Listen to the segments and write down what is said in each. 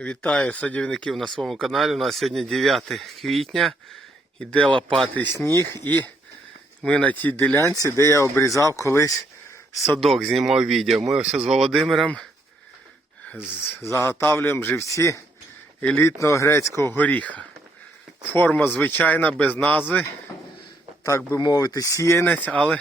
Вітаю садівників на своєму каналі. У нас сьогодні 9 квітня. Іде лопатий сніг і ми на тій ділянці, де я обрізав колись садок, знімав відео. Ми ось з Володимиром заготавлюємо живці елітного грецького горіха. Форма звичайна, без назви, так би мовити, сіянець, але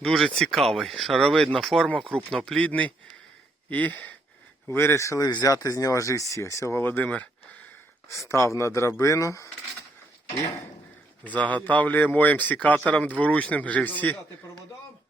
дуже цікавий. Шаровидна форма, крупноплідний. І вирішили взяти з нього живці. Ось Володимир став на драбину і заготавлює моїм сікатором дворучним живці.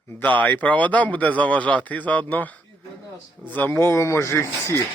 Да, і проводам буде заважати, і заодно замовимо живці.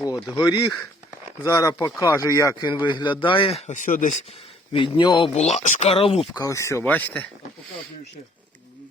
От, горіх. Зараз покажу, як він виглядає. Ось десь від нього була шкаралупка. Ось, все, бачите? а показую ще,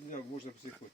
як можна психувати.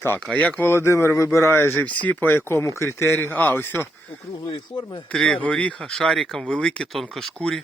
Так, а як Володимир вибирає живці, по якому критерію? А, ось о, Округлої форми. три шарики. горіха, шариком, великі, тонкошкурі.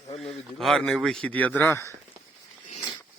Гарний вихід ядра.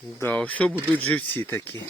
Да, ось будуть живці такі.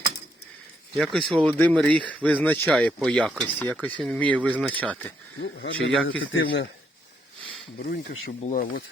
Якось Володимир їх визначає по якості, якось він вміє визначати. Ну, Чи якісний? брунька, щоб була от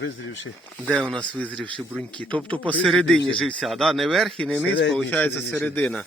визрівши. Де у нас визрівші бруньки? Тобто посередині все. живця, да? не верх і не низ, виходить середина.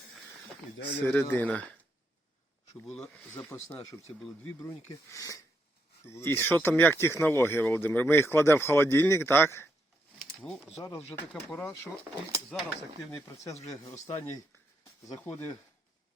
Середина. Щоб була запасна, щоб це було дві бруньки. І що там як технологія, Володимир? Ми їх кладемо в холодильник, так? Ну, зараз вже така пора, що і зараз активний процес вже останній заходить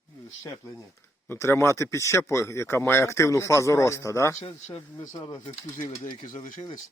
ну, щеплення. Ну, треба мати підщепу, яка має активну фазу росту, да? Ще, ще ми зараз ексклюзиви деякі залишились,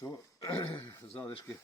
то залишки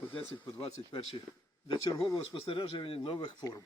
по 10, по 20 перші для чергового спостереження нових форм.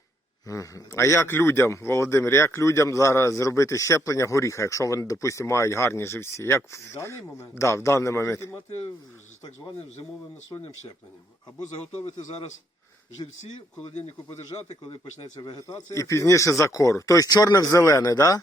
А як людям, Володимир, як людям зараз зробити щеплення горіха, якщо вони, допустимо, мають гарні живці? Як в, даний момент да, в даний момент? мати з так званим зимовим настольним щепленням. Або заготовити зараз живці, в холодильнику подержати, коли почнеться вегетація. І пізніше за кору. Тобто чорне в зелене, да?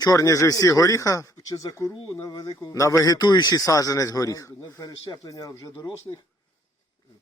Чорні живці горіха Чи за кору на велику на вегетуючий саджанець горіх. На перещеплення вже дорослих,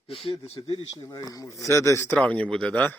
5-10-річних навіть можна. Це десь в травні буде, да?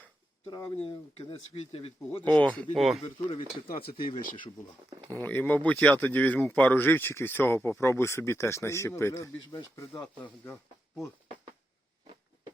В травні, кінець квітня від погоди, щоб стабільна температура від 15 і вище, щоб була. Ну, і, мабуть, я тоді візьму пару живчиків, цього попробую собі теж нащепити. вже більш-менш придатна для по,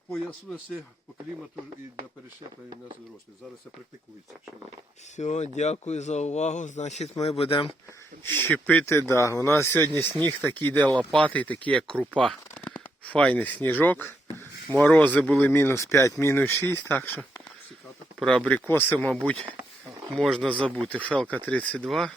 по ясності, по клімату і для перещеплення на дорослих. Зараз це практикується. Все, дякую за увагу. Значить, ми будемо щепити. Да. У нас сьогодні сніг такий йде лопатий, такий як крупа. Файний сніжок. Морози були мінус 5, мінус 6, так що. Про абрикоси, мабуть, можна забути. Фелка 32.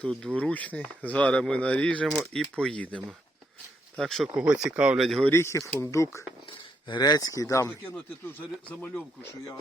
Тут дворучний. Зараз ми наріжемо і поїдемо. Так що, кого цікавлять горіхи, фундук, грецький, дам. Закинути ту замальовку, що я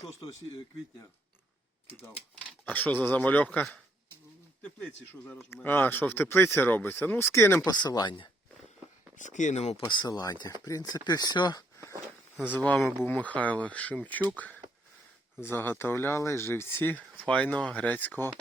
6 квітня кидав. А що за замальовка? В теплиці, що зараз в мене. А, що в теплиці робиться? Ну, скинемо посилання. Скинемо посилання. В принципі, все. З вами був Михайло Шимчук. Заготовляли живці файного грецького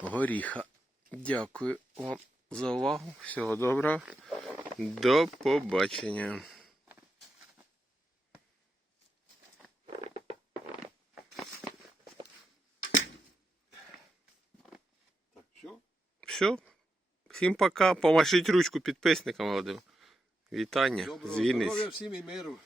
горіха. Дякую вам за увагу. Всього доброго. До побачення. Все? Всім пока. Помашіть ручку підписникам, Володимир. Вітання Доброго з Вінниці. здоров'я всім і миру.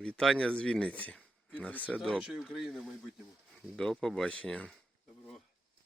Вітання з Вінниці. На все добре. України в майбутньому. До побачення.